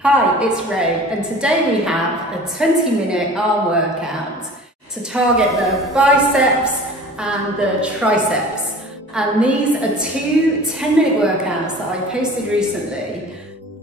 Hi, it's Rae, and today we have a 20 minute arm workout to target the biceps and the triceps. And these are two 10 minute workouts that I posted recently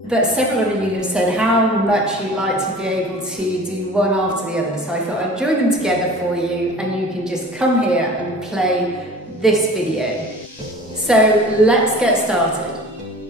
but several of you have said how much you'd like to be able to do one after the other. So I thought I'd join them together for you and you can just come here and play this video. So let's get started.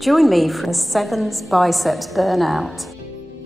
Join me for a sevens biceps burnout.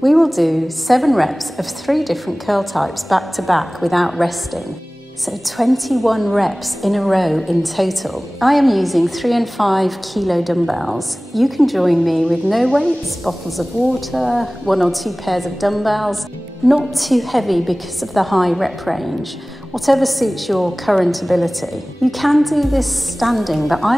We will do seven reps of three different curl types back to back without resting. So 21 reps in a row in total. I am using three and five kilo dumbbells. You can join me with no weights, bottles of water, one or two pairs of dumbbells, not too heavy because of the high rep range, whatever suits your current ability. You can do this standing, but I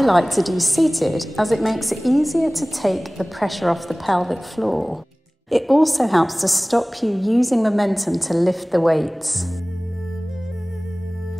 like to do seated as it makes it easier to take the pressure off the pelvic floor. It also helps to stop you using momentum to lift the weights.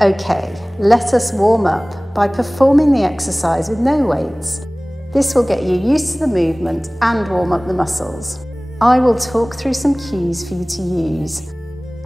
Okay, let us warm up by performing the exercise with no weights. This will get you used to the movement and warm up the muscles. I will talk through some cues for you to use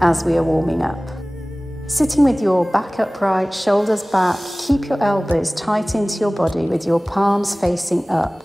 as we are warming up. Sitting with your back upright, shoulders back, keep your elbows tight into your body with your palms facing up.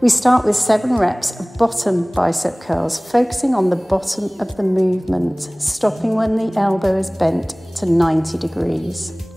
We start with seven reps of bottom bicep curls, focusing on the bottom of the movement, stopping when the elbow is bent to 90 degrees.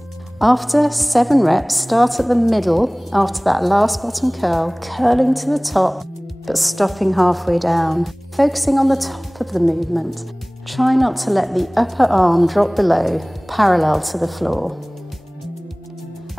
After seven reps, start at the middle after that last bottom curl, curling to the top, but stopping halfway down, focusing on the top of the movement. Try not to let the upper arm drop below, parallel to the floor.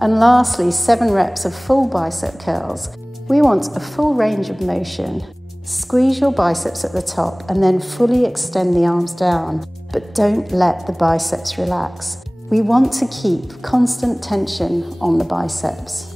And lastly, seven reps of full bicep curls. We want a full range of motion. Squeeze your biceps at the top and then fully extend the arms down, but don't let the biceps relax. We want to keep constant tension on the biceps.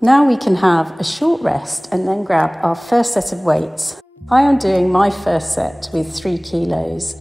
Now we can have a short rest and then grab our first set of weights. I am doing my first set with three kilos.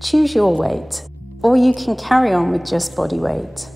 Choose your weight, or you can carry on with just body weight.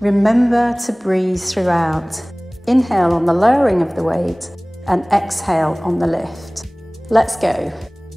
Remember to breathe throughout. Inhale on the lowering of the weight and exhale on the lift. Let's go.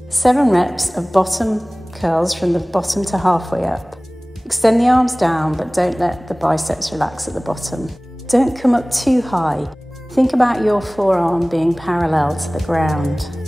Seven reps of bottom curls from the bottom to halfway up. Extend the arms down, but don't let the biceps relax at the bottom. Don't come up too high. Think about your forearm being parallel to the ground.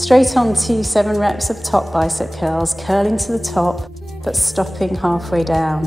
Straight on to seven reps of top bicep curls, curling to the top, but stopping halfway down.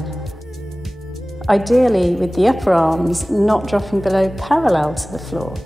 Ideally with the upper arms not dropping below parallel to the floor.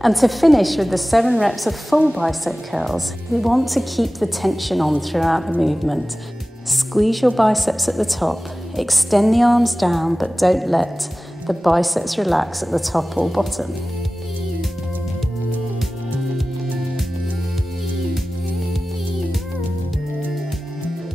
And to finish with the seven reps of full bicep curls, we want to keep the tension on throughout the movement. Squeeze your biceps at the top, extend the arms down, but don't let the biceps relax at the top or bottom.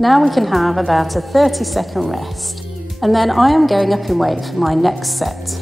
Now we can have about a 30 second rest and then I am going up in weight for my next set.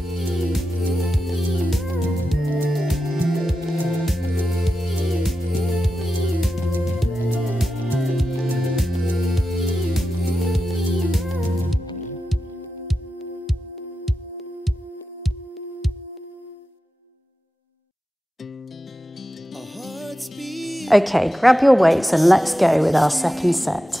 Okay, grab your weights and let's go with our second set.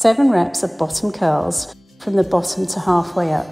Seven reps of bottom curls from the bottom to halfway up.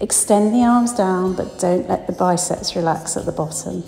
Extend the arms down, but don't let the biceps relax at the bottom.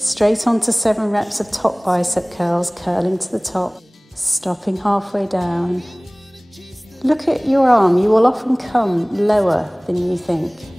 Straight onto seven reps of top bicep curls, curling to the top, stopping halfway down. Look at your arm, you will often come lower than you think.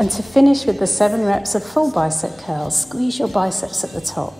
And to finish with the seven reps of full bicep curls, squeeze your biceps at the top.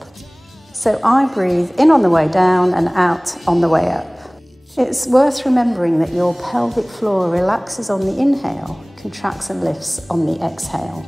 So I breathe in on the way down and out on the way up. It's worth remembering that your pelvic floor relaxes on the inhale, contracts and lifts on the exhale.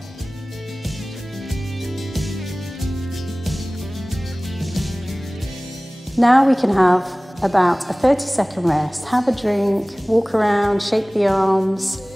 Now we can have about a 30 second rest, have a drink, walk around, shake the arms,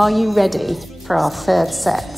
Are you ready for our third set?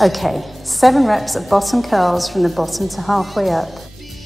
Okay, seven reps of bottom curls from the bottom to halfway up.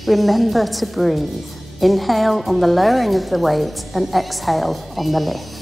Remember to breathe. Inhale on the lowering of the weight and exhale on the lift.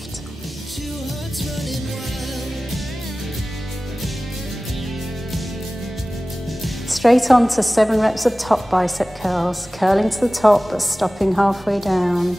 Straight on to seven reps of top bicep curls, curling to the top but stopping halfway down.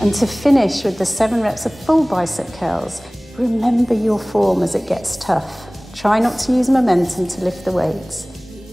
And to finish with the seven reps of full bicep curls, remember your form as it gets tough. Try not to use momentum to lift the weights.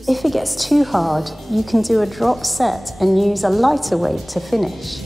If it gets too hard, you can do a drop set and use a lighter weight to finish.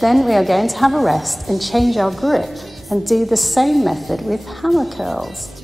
Then we are going to have a rest and change our grip and do the same method with hammer curls.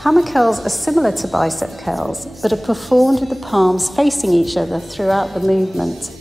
Hammer curls are similar to bicep curls, but are performed with the palms facing each other throughout the movement.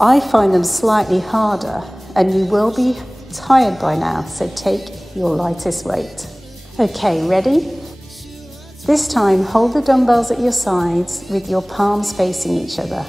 I find them slightly harder and you will be tired by now, so take your lightest weight. Okay, ready? This time, hold the dumbbells at your sides with your palms facing each other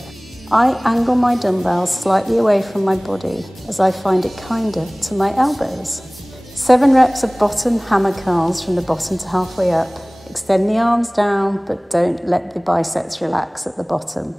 I angle my dumbbells slightly away from my body as I find it kinder to my elbows. Seven reps of bottom hammer curls from the bottom to halfway up. Extend the arms down, but don't let the biceps relax at the bottom.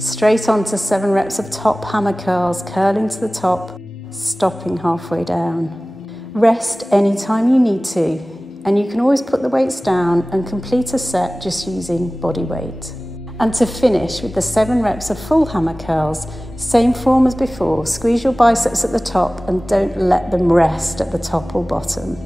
Straight on to seven reps of top hammer curls, curling to the top, stopping halfway down. Rest anytime you need to, and you can always put the weights down and complete a set just using body weight. And to finish with the seven reps of full hammer curls, same form as before, squeeze your biceps at the top and don't let them rest at the top or bottom.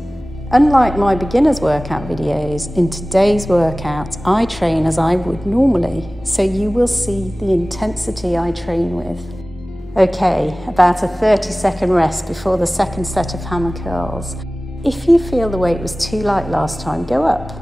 Unlike my beginner's workout videos, in today's workout, I train as I would normally, so you will see the intensity I train with. Okay, about a 30 second rest before the second set of hammer curls. If you feel the weight was too light last time, go up.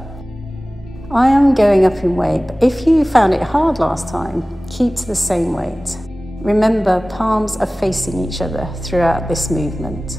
I am going up in weight, but if you found it hard last time, keep to the same weight. Remember, palms are facing each other throughout this movement.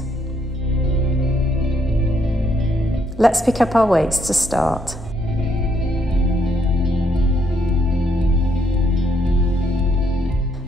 Let's pick up our weights to start.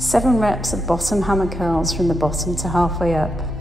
Seven reps of bottom hammer curls from the bottom to halfway up.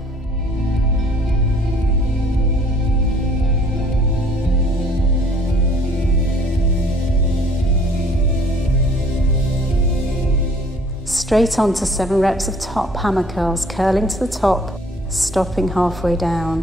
Straight on to seven reps of top hammer curls, curling to the top, stopping halfway down.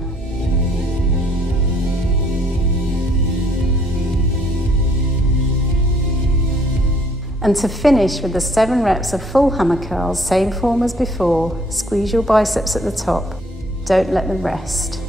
And to finish with the seven reps of full hammer curls, same form as before, squeeze your biceps at the top, don't let them rest.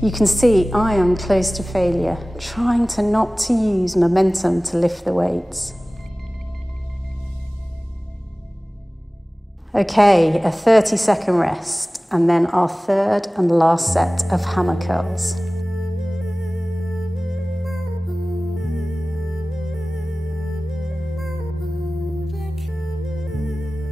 You can see I am close to failure, trying to not to use momentum to lift the weights. Okay, a 30 second rest, and then our third and last set of hammer curls.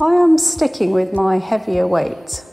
I am sticking with my heavier weight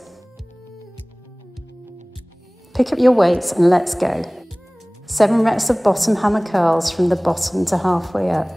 Pick up your weights and let's go. Seven reps of bottom hammer curls from the bottom to halfway up.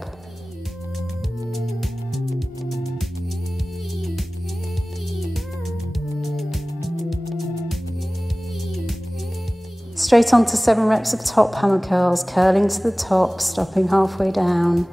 Straight on to seven reps of top hammer curls, curling to the top, stopping halfway down.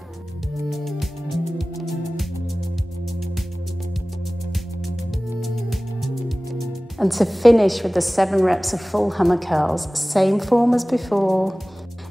And to finish with the seven reps of full hammer curls, same form as before.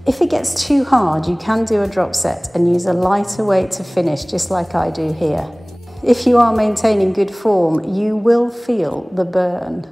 If it gets too hard, you can do a drop set and use a lighter weight to finish, just like I do here. If you are maintaining good form, you will feel the burn.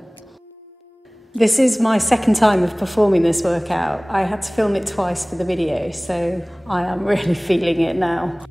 This is my second time of performing this workout. I had to film it twice for the video, so I am really feeling it now.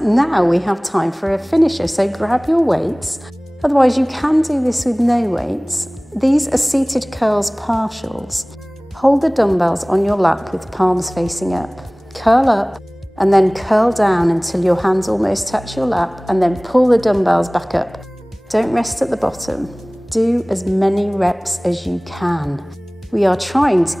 Now we have time for a finisher, so grab your weights Otherwise, you can do this with no weights. These are seated curls partials. Hold the dumbbells on your lap with palms facing up. Curl up and then curl down until your hands almost touch your lap and then pull the dumbbells back up. Don't rest at the bottom. Do as many reps as you can. We are trying to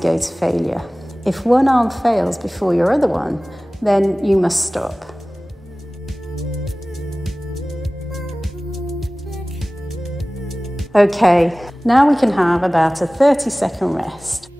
go to failure. If one arm fails before your other one, then you must stop. Okay, now we can have about a 30 second rest.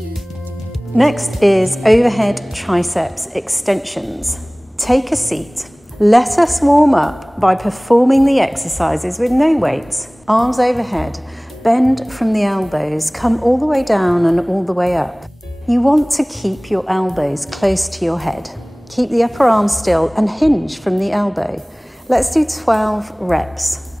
Next is overhead triceps extensions. Take a seat. Let us warm up by performing the exercises with no weights. Arms overhead, bend from the elbows, come all the way down and all the way up. You want to keep your elbows close to your head. Keep the upper arm still and hinge from the elbow. Let's do 12 reps.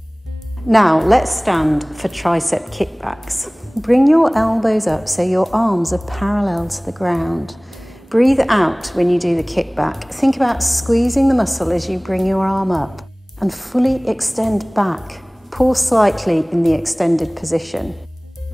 Now let's stand for tricep kickbacks. Bring your elbows up so your arms are parallel to the ground. Breathe out when you do the kickback. Think about squeezing the muscle as you bring your arm up and fully extend back. Pause slightly in the extended position.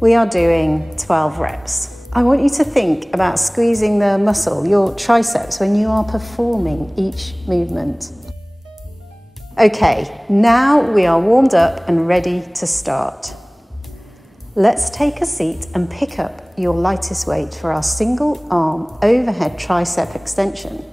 We are doing 12 reps. I want you to think about squeezing the muscle, your triceps, when you are performing each movement. Okay, now we are warmed up and ready to start. Let's take a seat and pick up your lightest weight for our single arm overhead tricep extension.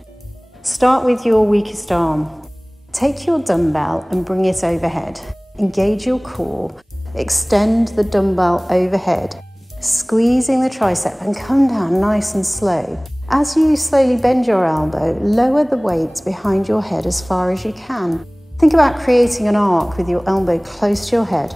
Start with your weakest arm. Take your dumbbell and bring it overhead. Engage your core. Extend the dumbbell overhead, squeezing the tricep and come down nice and slow. As you slowly bend your elbow, lower the weight behind your head as far as you can. Think about creating an arc with your elbow close to your head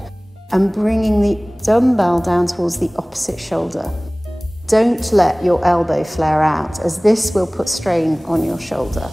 and bringing the dumbbell down towards the opposite shoulder. Don't let your elbow flare out as this will put strain on your shoulder.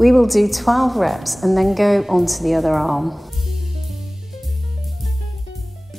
We will do 12 reps and then go onto the other arm.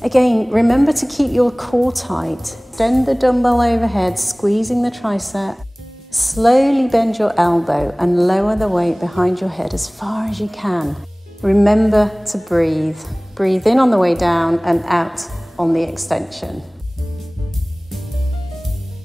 Again, remember to keep your core tight. Bend the dumbbell overhead, squeezing the tricep. Slowly bend your elbow and lower the weight behind your head as far as you can. Remember to breathe. Breathe in on the way down and out on the extension.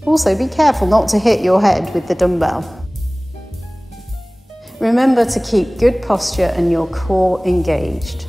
Also, be careful not to hit your head with the dumbbell. Remember to keep good posture and your core engaged.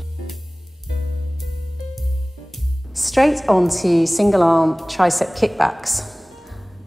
Straight onto single arm tricep kickbacks.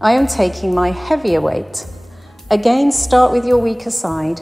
I am taking my heavier weight. Again, start with your weaker side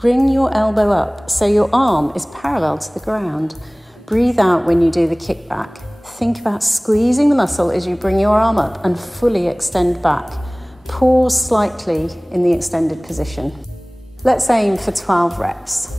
Bring your elbow up so your arm is parallel to the ground. Breathe out when you do the kickback. Think about squeezing the muscle as you bring your arm up and fully extend back. Pause slightly in the extended position. Let's aim for 12 reps.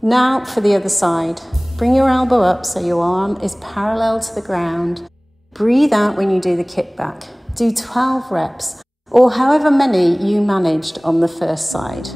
Now for the other side. Bring your elbow up so your arm is parallel to the ground. Breathe out when you do the kickback. Do 12 reps or however many you managed on the first side.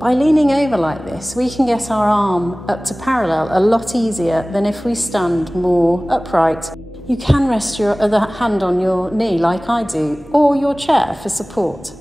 By leaning over like this, we can get our arm up to parallel a lot easier than if we stand more upright. You can rest your other hand on your knee like I do, or your chair for support.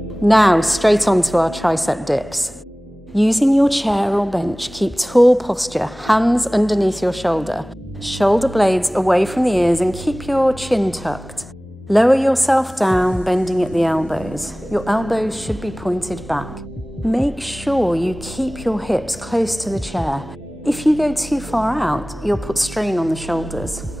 Now, straight onto our tricep dips. Using your chair or bench, keep tall posture, hands underneath your shoulder, shoulder blades away from the ears, and keep your chin tucked. Lower yourself down, bending at the elbows. Your elbows should be pointed back. Make sure you keep your hips close to the chair. If you go too far out, you'll put strain on the shoulders.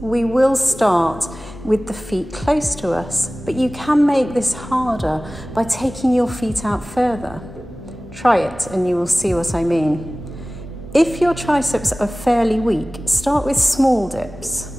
We will start with the feet close to us, but you can make this harder by taking your feet out further. Try it and you will see what I mean. If your triceps are fairly weak, start with small dips.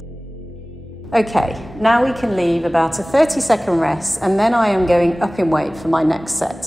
Okay, now we can leave about a 30 second rest and then I am going up in weight for my next set.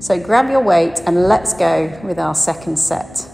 So grab your weight and let's go with our second set.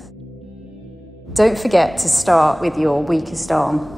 Don't forget to start with your weakest arm.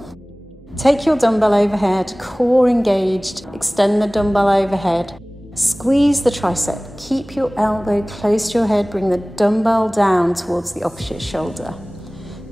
Take your dumbbell overhead, core engaged, extend the dumbbell overhead, squeeze the tricep, keep your elbow close to your head, bring the dumbbell down towards the opposite shoulder.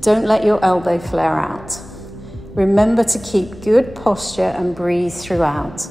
Don't let your elbow flare out. Remember to keep good posture and breathe throughout.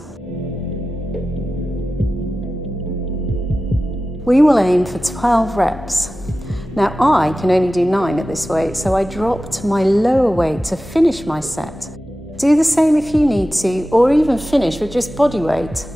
We will aim for 12 reps. Now I can only do nine at this weight, so I drop to my lower weight to finish my set. Do the same if you need to, or even finish with just body weight.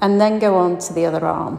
And then go on to the other arm.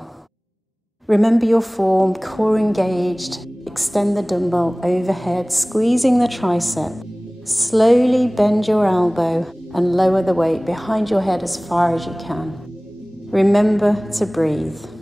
Remember your form, core engaged, extend the dumbbell overhead, squeezing the tricep. Slowly bend your elbow and lower the weight behind your head as far as you can. Remember to breathe.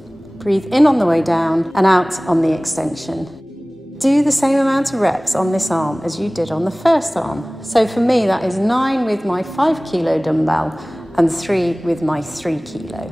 Breathe in on the way down and out on the extension. Do the same amount of reps on this arm as you did on the first arm. So for me, that is nine with my five kilo dumbbell and three with my three kilo.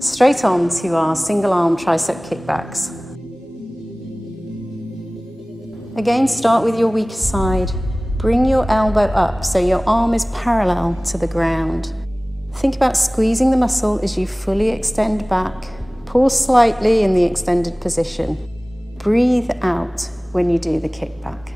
Straight on to our single arm tricep kickbacks. Again, start with your weaker side. Bring your elbow up so your arm is parallel to the ground. Think about squeezing the muscle as you fully extend back. Pause slightly in the extended position. Breathe out when you do the kickback.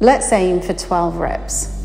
Let's aim for 12 reps.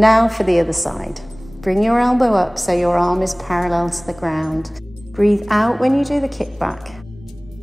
Now for the other side. Bring your elbow up so your arm is parallel to the ground. Breathe out when you do the kickback.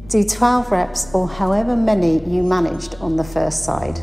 Do 12 reps or however many you managed on the first side.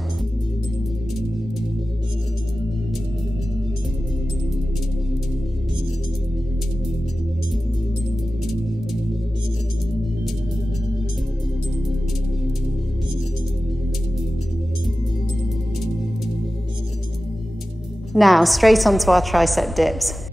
Now, straight onto our tricep dips.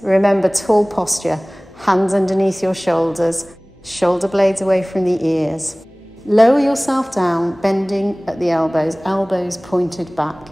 Remember tall posture, hands underneath your shoulders, shoulder blades away from the ears. Lower yourself down, bending at the elbows, elbows pointed back.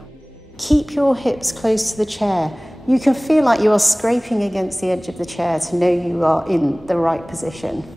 Keep your hips close to the chair. You can feel like you are scraping against the edge of the chair to know you are in the right position.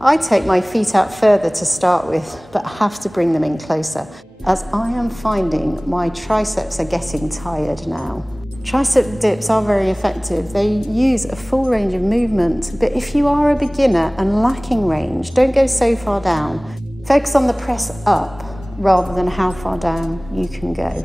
I take my feet out further to start with, but have to bring them in closer as I am finding my triceps are getting tired now. Tricep dips are very effective. They use a full range of movement, but if you are a beginner and lacking range, don't go so far down. Focus on the press up rather than how far down you can go.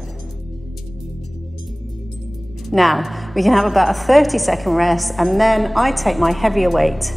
Now, we can have about a 30 second rest and then I take my heavier weight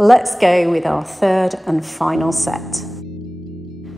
Let's go with our third and final set.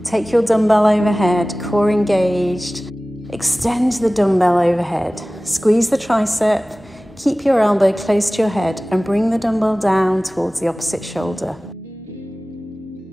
Take your dumbbell overhead, core engaged. Extend the dumbbell overhead. Squeeze the tricep. Keep your elbow close to your head and bring the dumbbell down towards the opposite shoulder.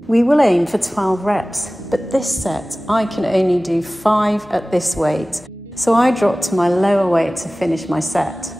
We will aim for 12 reps, but this set I can only do 5 at this weight, so I drop to my lower weight to finish my set.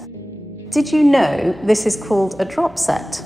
Did you know this is called a drop set?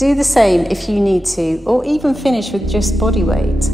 Do the same if you need to, or even finish with just body weight.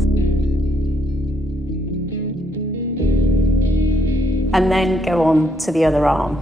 And then go on to the other arm.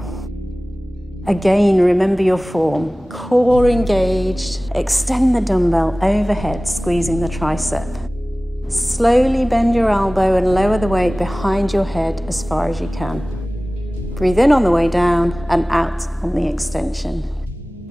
Again, remember your form. Core engaged, extend the dumbbell overhead, squeezing the tricep. Slowly bend your elbow and lower the weight behind your head as far as you can. Breathe in on the way down and out on the extension.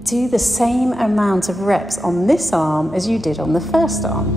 Do the same amount of reps on this arm as you did on the first arm.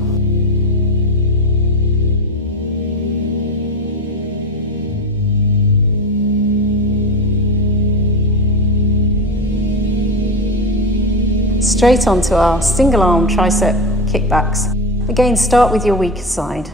Straight onto our single arm tricep kickbacks. Again, start with your weaker side.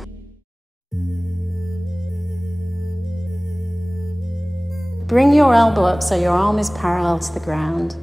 Bring your elbow up so your arm is parallel to the ground.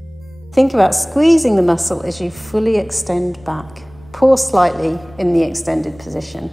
Think about squeezing the muscle as you fully extend back. Pause slightly in the extended position.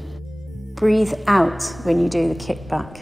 Breathe out when you do the kickback.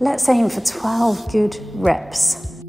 Let's aim for 12 good reps.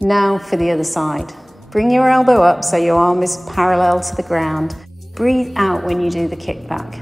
Now for the other side. Bring your elbow up so your arm is parallel to the ground. Breathe out when you do the kickback.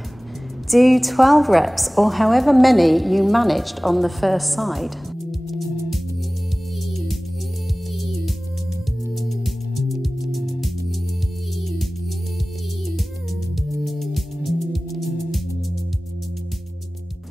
Do 12 reps or however many you managed on the first side.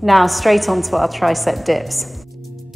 Now straight onto our tricep dips.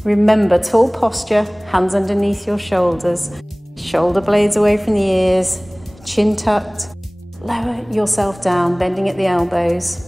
Remember tall posture, hands underneath your shoulders, shoulder blades away from the ears, chin tucked. Lower yourself down, bending at the elbows.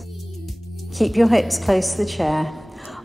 Keep your hips close to the chair.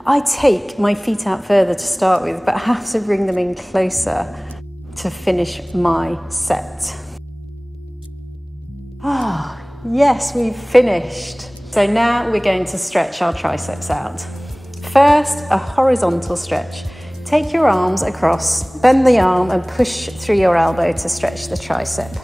I take my feet out further to start with, but I have to bring them in closer to finish my set. Ah, yes, we've finished. So now we're going to stretch our triceps out. First, a horizontal stretch. Take your arms across, bend the arm and push through your elbow to stretch the tricep.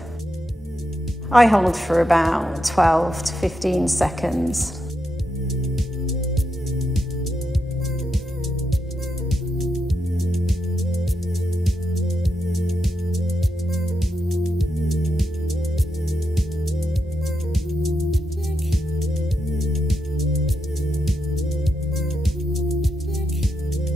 I hold for about 12 to 15 seconds.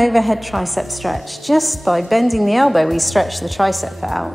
Overhead tricep stretch. Just by bending the elbow, we stretch the tricep out.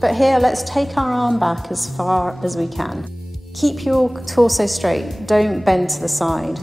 But here, let's take our arm back as far as we can. Keep your torso straight, don't bend to the side.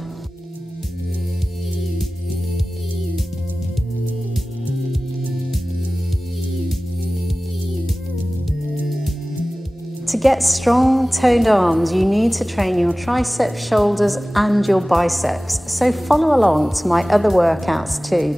Get strong, toned arms, you need to train your triceps, shoulders, and your biceps. So follow along to my other workouts too.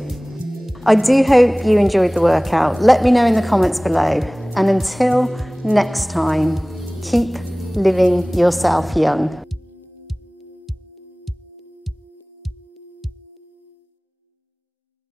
I do hope you enjoyed the workout. Let me know in the comments below. And until next time, keep living yourself young.